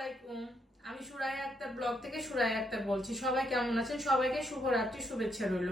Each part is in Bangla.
আলাইকুম আমি সুরায়া আক্তার ব্লগ থেকে সুরায়া আক্তার বলছি। সবাই কেমন আছেন? সবাইকে শুভরাত্রি, শুভেচ্ছা রইল।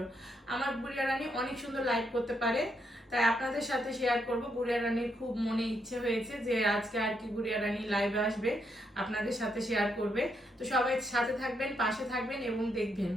আমার বুড়িয়া রানী অনেক সুন্দর লাইভ করতে পারে, তাই আপনাদের সাথে শেয়ার করব। বুড়িয়া রানীর খুব মনে ইচ্ছে হয়েছে যে আজকে আর কি বুড়িয়া রানী লাইভে আসবে, আপনাদের সাথে শেয়ার করবে। তো সবাই সাথে থাকবেন, পাশে থাকবেন এবং দেখবেন।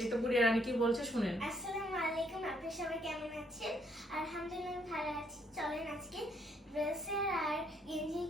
এই তো বুড়িয়া রানী কি বলছে শুনেন। আসসালামু আলাইকুম, আপনারা সবাই কেমন আছেন? আলহামদুলিল্লাহ, ভালো আছি চলেন আজকে ড্রেসের আর গেঞ্জির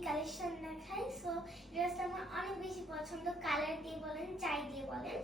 কালেকশন দেখাই সো ড্রেসটা আমার অনেক বেশি পছন্দ। কালার দিয়ে বলেন চাই দিয়ে বলেন।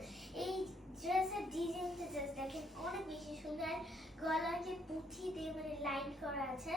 এই ড্রেসের ডিজাইনটা জাস্ট দেখেন অনেক বেশি সুন্দর। গলার যে পুঁথি দিয়ে মানে লাইন করা আছে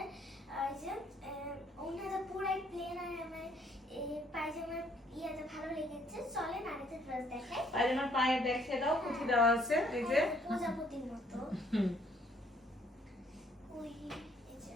আর যে ওনাটা পুরাই প্লেন আর আমার পায়জামার ইয়েটা ভালো লেগেছে। চলেন আরেকটা ড্রেস দেখাই। পায়জামার পায়ে দেখে দাও পুঁথি দেওয়া আছে এই যে। প্রজাপতির মতো হুম ওই এই যে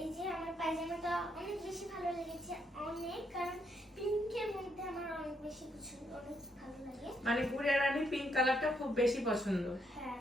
এই যে আমার পায়জামাটা অনেক বেশি ভালো লেগেছে অনেক কারণ পিঙ্কের মধ্যে আমার অনেক বেশি পছন্দ অনেক ভালো লাগে। মানে বুড়িয়া রানী পিঙ্ক কালারটা খুব বেশি পছন্দ। হ্যাঁ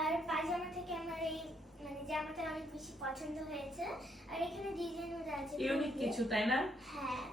আর পায়জামা থেকে আমার এই মানে জামাটা অনেক বেশি পছন্দ হয়েছে আর এখানে ডিজাইনও আছে ইউনিক কিছু তাই না? হ্যাঁ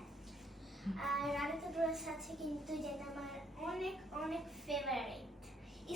আর আরেকটা ড্রেস আছে কিন্তু যেটা আমার অনেক অনেক ফেভারিট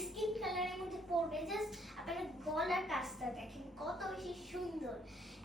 স্কিন কালারের মধ্যে পড়বে জাস্ট আপনার গলার কাজটা দেখেন কত বেশি সুন্দর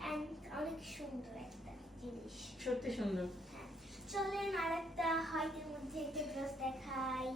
অ্যান্ড অনেক সুন্দর একটা জিনিস। সত্যি সুন্দর। হ্যাঁ চলেন আরেকটা হোয়াইটের মধ্যে একটা ড্রেস দেখাই।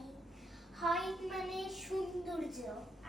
হোয়াইট মানে সৌন্দর্য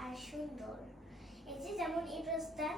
আর সুন্দর। এই যে যেমন এই ড্রেসটা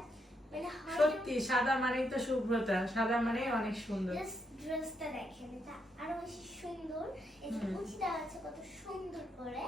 মানে সত্যি সাদা মানেই তো শুভ্রতা সাদা মানে অনেক সুন্দর। ড্রেসটা দেখেন এটা আরও বেশি সুন্দর। এই যে। কুচি দেওয়া আছে কত সুন্দর করে।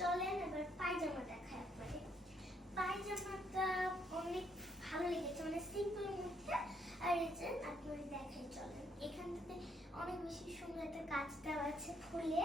চলেন এবার পায়জামা দেখায় আপনাদের। পায়জামাটা অনেক ভালো লেগেছে মানে সিম্পলের মধ্যে আর এই যে আপনাদের দেখাই চলেন। এখান থেকে অনেক বেশি সুন্দর একটা কাজ দেওয়া আছে ফুলে।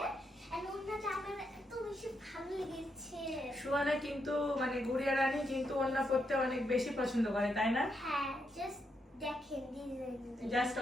আর ওনাটা আমার এত বেশি ভালো লেগেছে। সুয়ানা কিন্তু মানে গুড়িয়া রানী কিন্তু অন্য পড়তে অনেক বেশি পছন্দ করে তাই না? হ্যাঁ জাস্ট দেখেন ডিজাইন জাস্ট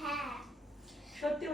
হ্যাঁ। সত্যি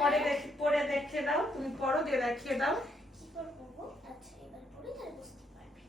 পরে দেখে পরে দেখিয়ে দাও তুমি পরও দিয়ে দেখিয়ে দাও। কি করব আচ্ছা এবার পরে তাহলে বুঝতে পারবে।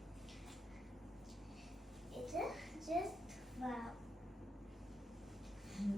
এটা জাস্ট ওয়াও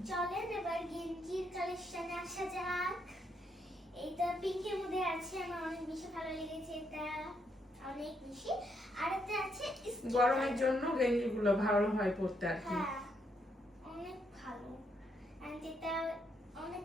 চলেন এবার গেঞ্জির কালেকশনে আসা যাক। এইটা পিঙ্কের মধ্যে আছে আমার অনেক বেশি ভালো লেগেছে এটা। অনেক বেশি। আর একটা আছে গরমের জন্য গেঞ্জি গুলো ভালো হয় পড়তে আর কি হ্যাঁ অনেক ভালো অ্যান্ড এটা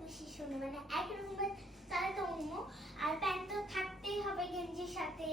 বেশি সুন্দর মানে একরকমের কালারটা অন্য। আর প্যান্ট তো থাকতেই হবে গেঞ্জির সাথে।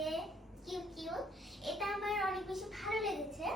কিউট কিউট এটা আমার অনেক বেশি ভালো লেগেছে।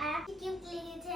আর আপনি কিউট লেগেছে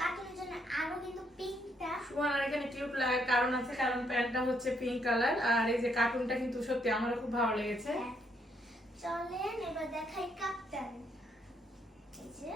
কার্টুনের জন্য আরও কিন্তু পিঙ্কটা। সুয়ানার এখানে কিউট লাগার কারণ আছে কারণ প্যান্টটা হচ্ছে পিঙ্ক কালার আর এই যে কার্টুনটা কিন্তু সত্যি আমারও খুব ভালো লেগেছে। চলেন এবার দেখাই কাপ্তান। এই যে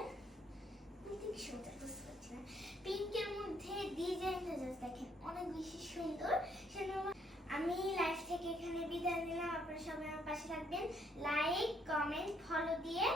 আমি ঠিক সুন্দর বুঝতে পারছি না পিঙ্কের মধ্যে ডিজাইনটা জাস্ট দেখেন, অনেক বেশি সুন্দর। সেজন্য আমি লাইফ থেকে এখানে বিদায় নিলাম। আপনারা সবাই আমার পাশে থাকবেন। লাইক কমেন্ট ফলো দিয়ে।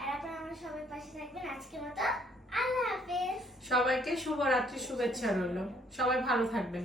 আর আপনারা আমার সবাই পাশে থাকবেন। আজকে মতো আল্লাহ হাফেজ। সবাইকে শুভরাত্রি, শুভেচ্ছা রইল। সবাই ভালো থাকবেন।